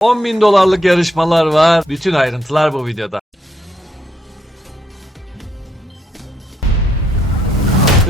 10 bin dolarlık yarışmalar var. Bütün ayrıntılar bu videoda.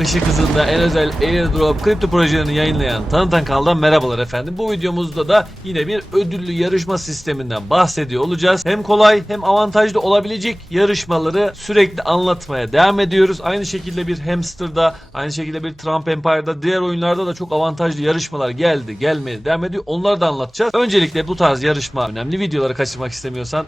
Işık hızında en özel airdrop kripto projelerini yayınlayan Tanıtan kanaldan merhabalar efendim. Bu videomuzda da yine bir ödüllü yarışma sisteminden bahsediyor olacağız. Hem kolay hem avantajlı olabilecek yarışmaları sürekli anlatmaya devam ediyoruz. Aynı şekilde bir Hamster'da, aynı şekilde bir Trump Empire'da, diğer oyunlarda da çok avantajlı yarışmalar geldi, gelmeye devam ediyor. Onları da anlatacağız. Öncelikle bu tarz yarışma önemli videoları kaçırmak istemiyorsan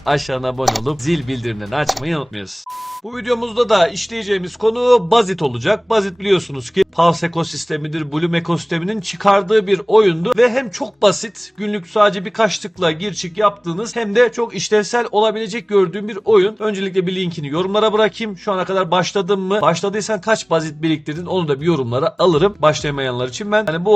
aşağıdan abone olup zil bildirimlerini açmayı unutmuyorsun. Bu videomuzda da işleyeceğimiz konu Bazit olacak. Bazit biliyorsunuz ki Pulse ekosistemidir, Bloom ekosisteminin çıkardığı bir oyundu ve hem çok basit, günlük sadece birkaç tıkla gir çık yaptığınız hem de çok işlevsel olabilecek gördüğüm bir oyun. Öncelikle bir linkini yorumlara bırakayım. Şu ana kadar başladın mı? Başladıysan kaç Bazit biriktirdin? Onu da bir yorumlara alırım. Başlayamayanlar için ben hani bu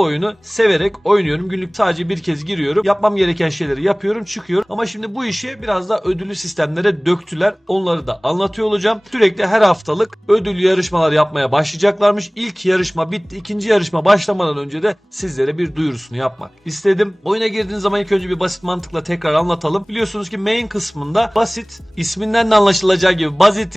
oyunu severek oynuyorum. Günlük sadece bir kez giriyorum. Yapmam gereken şeyleri yapıyorum, çıkıyorum. Ama şimdi bu işi biraz daha ödüllü sistemlere döktüler. Onları da anlatıyor olacağım. Sürekli her haftalık ödüllü yarışmalar yapmaya başlayacaklarmış. İlk yarışma bitti. İkinci yarışma başlamadan önce de sizlere bir duyurusunu yapmak istedim. Oyuna girdiğiniz zaman ilk önce bir basit mantıkla tekrar anlatalım. Biliyorsunuz ki main kısmında basit isminden de anlaşılacağı gibi basit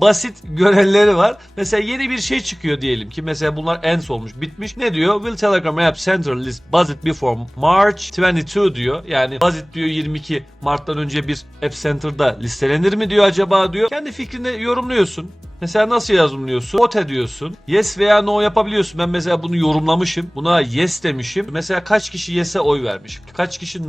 basit görevleri var. Mesela yeni bir şey çıkıyor diyelim ki mesela bunlar ends olmuş bitmiş. Ne diyor? Will Telegram App Center list Basit before March 22 diyor. Yani Basit diyor 22 Mart'tan önce bir App Center'da listelenir mi diyor acaba diyor. Kendi fikrini yorumluyorsun. Gidiyorsun Mesela nasıl yazımlıyorsun? Vote ediyorsun. Yes veya no yapabiliyorsun. Ben mesela bunu yorumlamışım. Buna yes demişim. Mesela kaç kişi yes'e oy vermiş. Kaç kişi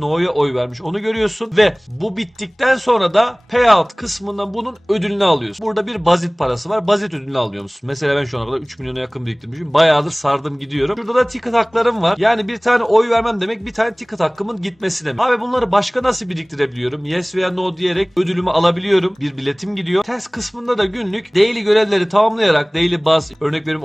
no'ya oy vermiş. Onu görüyorsun. Ve bu bittikten sonra da payout kısmından bunun ödülünü alıyorsun. Burada bir bazit parası var. Bazit ödülünü alıyor musun? Mesela ben şu ana kadar 3 milyona yakın biriktirmişim. Bayağıdır sardım gidiyorum. Şurada da ticket haklarım var. Yani bir tane oy vermem demek bir tane ticket hakkımın gitmesi demek. Abi bunları başka nasıl biriktirebiliyorum? Yes veya no diyerek ödülümü alabiliyorum. Bir biletim gidiyor. Test kısmında da günlük daily görevleri tamamlayarak daily baz örnek veriyorum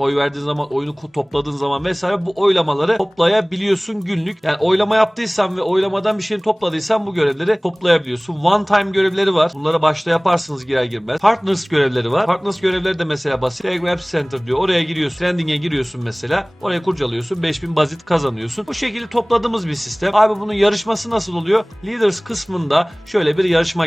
oy verdiğin zaman oyunu topladığın zaman vesaire bu oylamaları toplayabiliyorsun günlük. Yani oylama yaptıysan ve oylamadan bir şeyini topladıysan bu görevleri toplayabiliyorsun. One time görevleri var. Bunlara başta yaparsınız girer girmez. Partners görevleri var. Partners görevleri de mesela basit. Telegram App Center diyor. Oraya giriyorsun. Trending'e giriyorsun mesela. Oraya kurcalıyorsun. 5000 bazit kazanıyorsun. Bu şekilde topladığımız bir sistem. Abi bunun yarışması nasıl oluyor? Leaders kısmında şöyle bir yarışma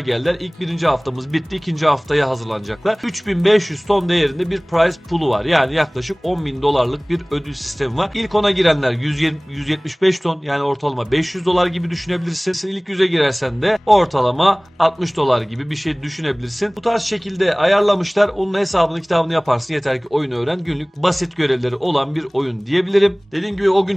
geldiler. İlk birinci haftamız bitti. ikinci haftaya hazırlanacaklar. 3500 ton değerinde bir prize pool'u var. Yani yaklaşık 10 bin dolarlık bir ödül sistemi var. İlk ona girenler 120, 175 ton yani ortalama 500 dolar gibi düşünebilirsin. Sen ilk 100'e girersen de ortalama 60 dolar gibi bir şey düşünebilirsin. Bu tarz şekilde ayarlamışlar. Onun hesabını kitabını yaparsın. Yeter ki oyunu öğren. Günlük basit görevleri olan bir oyun diyebilirim. Dediğim gibi o gün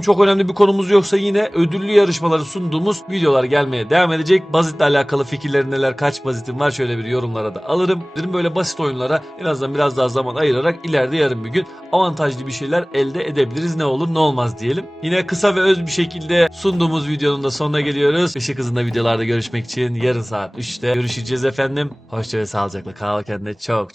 çok önemli bir konumuz yoksa yine ödüllü yarışmaları sunduğumuz videolar gelmeye devam edecek. Bazitle alakalı fikirlerin neler kaç bazitin var şöyle bir yorumlara da alırım. Dedim böyle basit oyunlara en azından biraz daha zaman ayırarak ileride yarın bir gün avantajlı bir şeyler elde edebiliriz. Ne olur ne olmaz diyelim. Yine kısa ve öz bir şekilde sunduğumuz videonun da sonuna geliyoruz. Işık hızında videolarda görüşmek için yarın saat 3'te görüşeceğiz efendim. Hoşça ve sağlıcakla kal kendine çok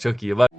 çok iyi bak.